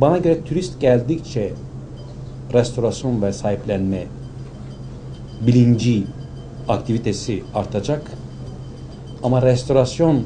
Bana göre turist geldikçe restorasyon ve sahiplenme bilinci, aktivitesi artacak. Ama restorasyon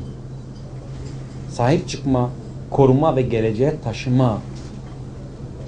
sahip çıkma, koruma ve geleceğe taşıma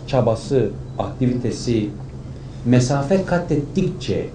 çabası, aktivitesi mesafe kat ettikçe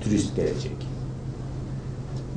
turist gelecek.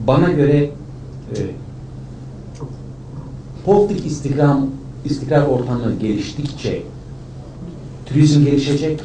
Bana göre e, politik istikrar, istikrar ortamı geliştikçe turizm gelişecek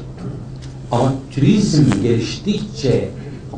ama turizm geliştikçe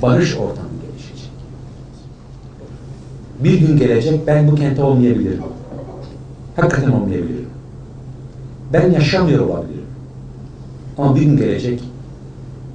barış ortamı gelişecek. Bir gün gelecek ben bu kente olmayabilirim. Hakikaten olmayabilirim. Ben yaşamıyor olabilirim. Ama bir gün gelecek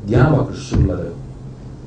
Diyarbakır surları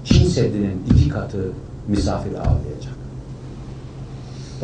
Çin Seddi'nin iki katı misafir ağırlayacak.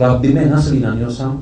Rabbime nasıl inanıyorsam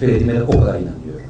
söylediğime de o kadar inanıyorum.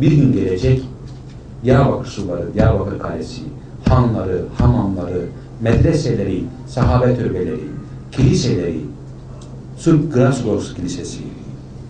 Bir gün gelecek Diyarbakır surları, Diyarbakır Kalesi, hanları, hamamları, medreseleri, sahabe türbeleri, kiliseleri, Sırp Grasgos Kilisesi,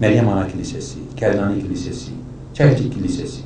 Meryem Ana Kilisesi, Keldani Kilisesi, Çeltik Kilisesi,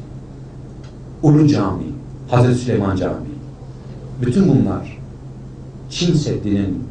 Ulu Cami, Hazreti Süleyman Camii. Bütün bunlar Çin Seddi'nin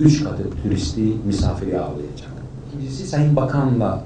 üç katı turisti misafiri ağırlayacak. İkincisi Sayın Bakan'la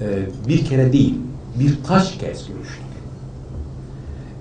e, bir kere değil, birkaç kez görüştük.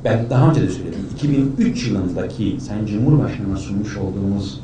Ben daha önce de söyledim. 2003 yılındaki Sayın Cumhurbaşkanı'na sunmuş olduğumuz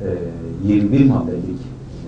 e, 21 maddelik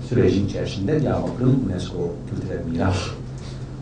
sürecin içerisinde Diyarbakır'ın UNESCO Kültürel Miras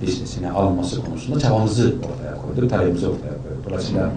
listesine alınması konusunda çabamızı ortaya koyduk, talebimizi ortaya koyduk. Dolayısıyla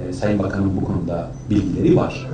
e, Sayın Bakan'ın bu konuda bilgileri var.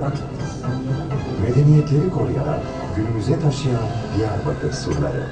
Medeniyetleri koruyarak günümüze taşıyan Diyarbakır surları.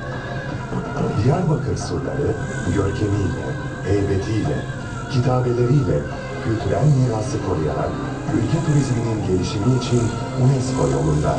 Diyarbakır surları görkemiyle, heybetiyle, kitabeleriyle kültürel mirası koruyarak ülke turizminin gelişimi için UNESCO yolunda.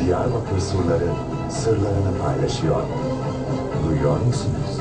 Diyarbakır surları sırlarını paylaşıyor. Duyuyor musunuz?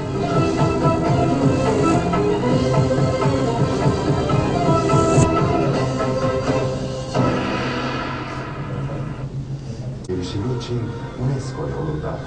Gelişimi için UNESCO yolunda.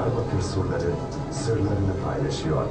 Diyarbakır surları sırlarını paylaşıyor.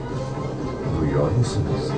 Duyuyor musunuz?